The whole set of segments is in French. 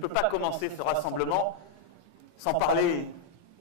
peux pas commencer ce rassemblement sans parler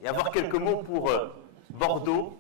et avoir quelques mots pour euh, Bordeaux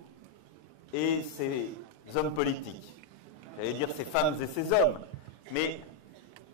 et ses hommes politiques. J'allais dire ses femmes et ses hommes. Mais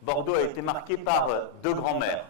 Bordeaux a été marqué par euh, deux grands-mères.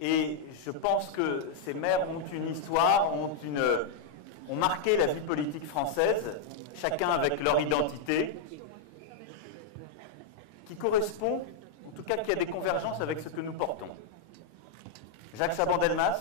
Et je pense que ces mères ont une histoire, ont, une, ont marqué la vie politique française, chacun avec leur identité, qui correspond, en tout cas qui a des convergences avec ce que nous portons. Jacques Saban-Delmas,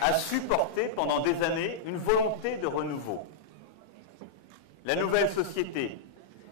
a supporté pendant des années une volonté de renouveau. La nouvelle société,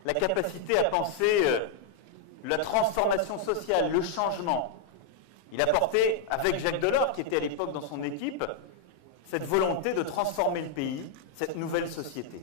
la capacité à penser euh, la transformation sociale, le changement. Il a porté, avec Jacques Delors, qui était à l'époque dans son équipe, cette volonté de transformer le pays, cette nouvelle société.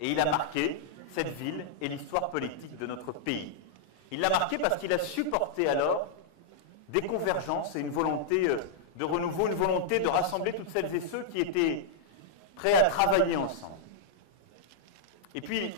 Et il a marqué cette ville et l'histoire politique de notre pays. Il l'a marqué parce qu'il a supporté alors des convergences et une volonté euh, de renouveau, une volonté de rassembler toutes celles et ceux qui étaient prêts à travailler ensemble. Et puis,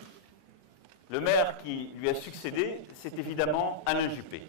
le maire qui lui a succédé, c'est évidemment Alain Juppé.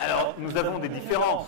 Alors, nous avons des différences.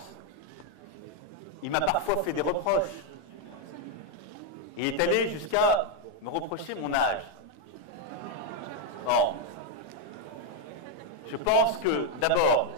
Il m'a parfois fait des reproches. Il est allé jusqu'à me reprocher mon âge. Bon. Je pense que, d'abord,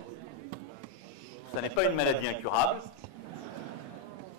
ce n'est pas une maladie incurable.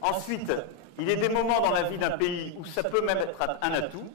Ensuite, il y a des moments dans la vie d'un pays où ça peut même être un atout.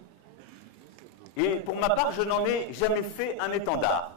Et pour ma part, je n'en ai jamais fait un étendard.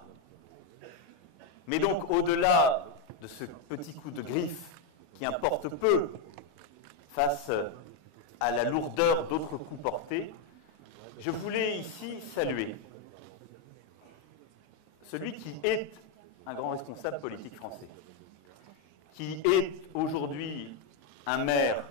Mais donc, au-delà de ce petit coup de griffe qui importe peu face à la lourdeur d'autres coups portés, je voulais ici saluer celui qui est un grand responsable politique français, qui est aujourd'hui un maire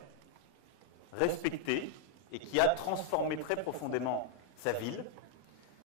respecté et qui a transformé très profondément sa ville,